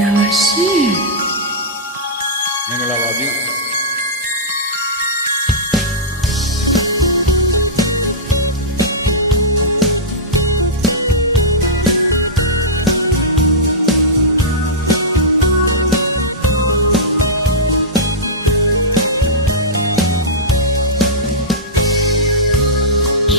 နာရှင်မင်္ဂလာပါပြု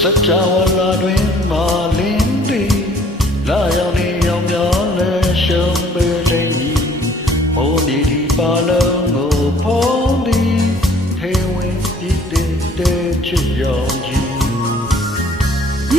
စကြဝဠာတွင်မာလင်းသည်လာရောက်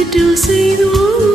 မြတ်တူ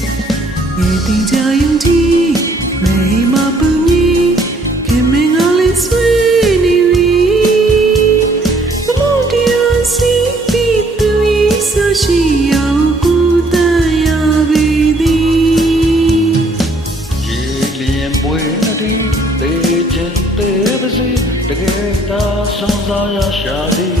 သာဆုံးစားရရှာသည်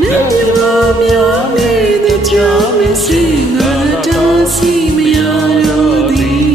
မြတ်မြတ်များမြည်တဲ့ကြောင့်မစင်ငါတော်စီမရတော့သည်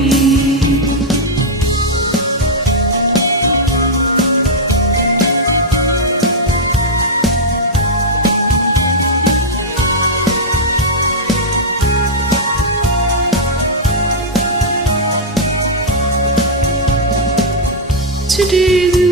ချစ်တီသူသောဆွေးလန်းတတ်သည်ဒူဝဲမဆာဂီတန်တာသည်ခန္ဓာတင်စားလီတွေဖဲလို့တီသေဆွေချစ်တီယုံ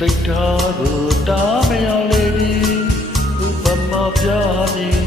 စိတ်ထားကိုတားမရလေပြီဥပမာပြမည်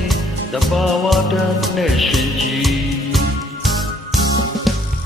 တဘာဝတန်နဲ့ရှင်ကြီး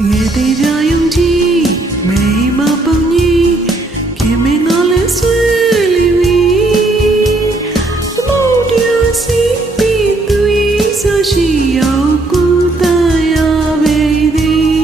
ရေတေကြယုံကြည်မိမပုံကြီးခင်မင်းတော်လဲဆွေးလီဝီသမုဒ္ဒရာစီပြီးသူဤဆိုရှိရောက်ကူတန်ရပေသည်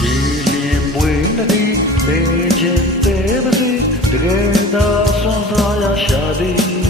ရေလျင်ပွေနတိသေခြင်းသေပါစေတကယ်သာဆုံးစားရရှာသည်မြတ်မြတ်များနေတဲ့ကြောင့်မစင်ငါတော်စီများတော်မီချစ်လကီနေဝနာချေလုံးလာသည်ခီနန်ငါမန်စနိုင်နီကာမမောင်မောင်တွင်ငါထီဝင်လို့ကြည်ချီယုံကြည်လန်းတော်သည်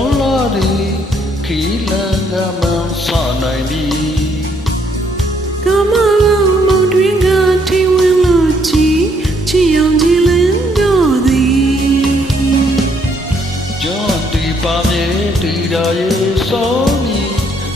တီရာရေဆုံးမီ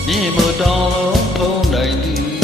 မြေမတောင်းလုံးဖုံးနိုင်သည်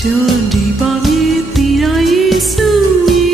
ကျွန်းဒီပါမြေတီရာယေစုမီ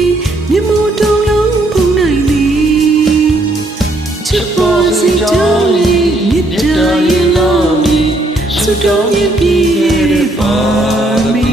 မြတ်မို့တောင်းလုံးဖုန်နိုင်သည်ချစ်ပေါ်စီကြောင်းလေးမြတ်တာယေလောမီစုတောင်းမြပြည့်ရဲ့ပါမီ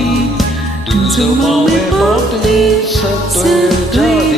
သူစုံမောင်ဝဲပေါ်တည်းဆက်သွဲ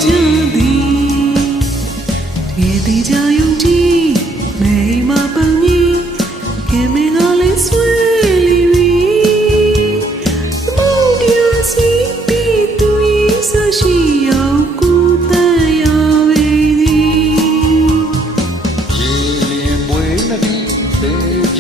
ကြသည်ဒီဒီကြယုံကြည်မိမပန်း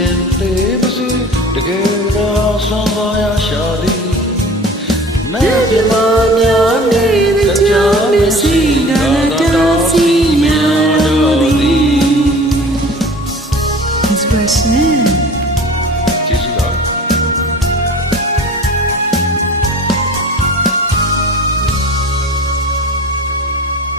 ရင်လေးပါစေတကယ်တော့ဆောင်းပါးရရှာလေး